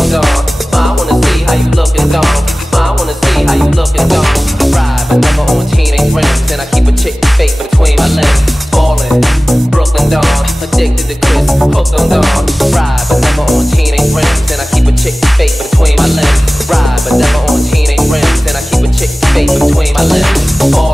I wanna see how you looking gone. I wanna see how you looking gone. Ride, but never on teenage rims, and I keep a chick fake between my limbs. Falling, Brooklyn Don, addicted to Chris, hooked on dog. Ride, but never on teenage rims, and I keep a chick fake between my limbs. Ride, but never on teenage rims, and I keep a chick fake between my limbs. Falling,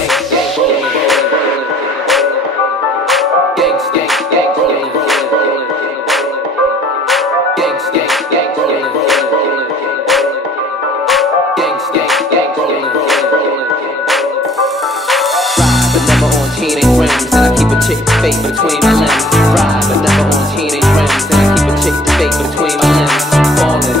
teenage rims. And I keep a chick fake between my limbs. Ride, but never on teenage rims. And I keep a chick fake between my limbs. Ballin',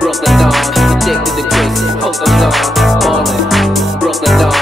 Brooklyn Don, addicted to Chris, hooked on Dawn. Ballin', Brooklyn Don.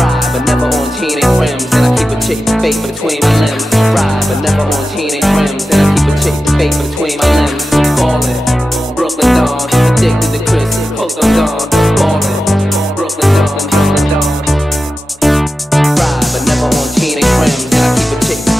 Ride, but never on teenage rims. And I keep a chick fake between my limbs. Ride, but never on teenage rims. And I keep a chick fake between my limbs. Ballin', Brooklyn Don, addicted to Chris, hooked on Dawn.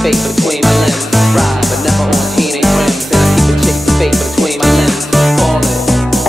Fake between my limbs. Ride, but never on teenage rims. And I keep a chick fake between my limbs. Ballin',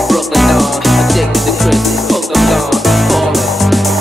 Brooklyn Don, addicted to Chris, hooked on Dawn. Ballin',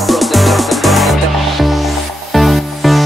Brooklyn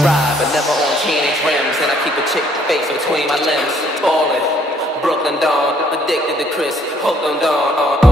Ride, but never on teenage rims. And I keep a chick face between my limbs. Ballin', Brooklyn Don, addicted to Chris, hooked on Dawn.